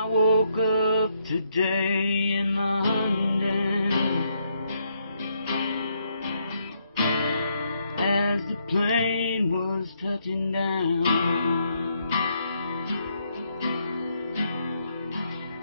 I woke up today in London as the plane was touching down.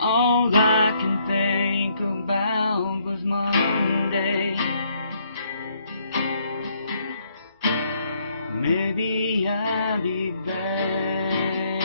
All I can think about was Monday. Maybe I'll be back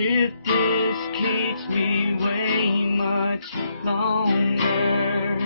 If this keeps me way much longer,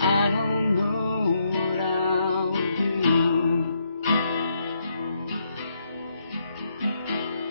I don't know what I'll do.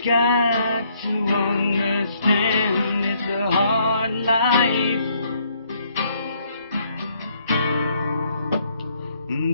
Got to understand it's a hard life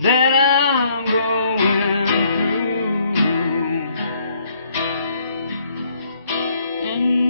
that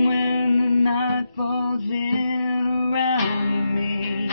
When the night falls in around me,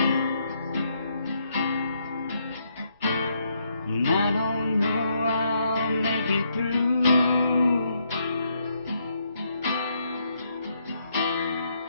and I don't know I'll make it through.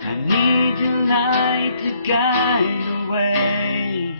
I need your light to guide the way.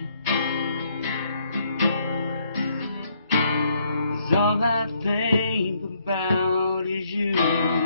'Cause all I think about is you.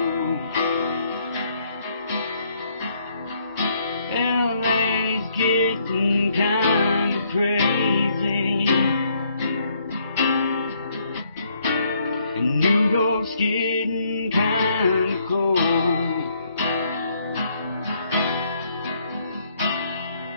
And New York's getting kind of cold.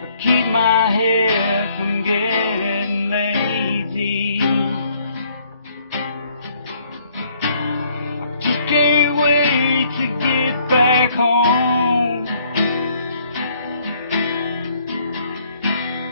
I keep my head from getting lazy. I just can't wait to get back home.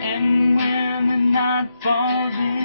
And when the night falls in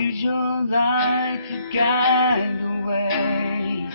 use your light to guide the way.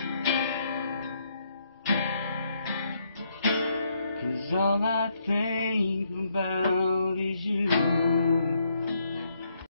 Cause all I think about is you.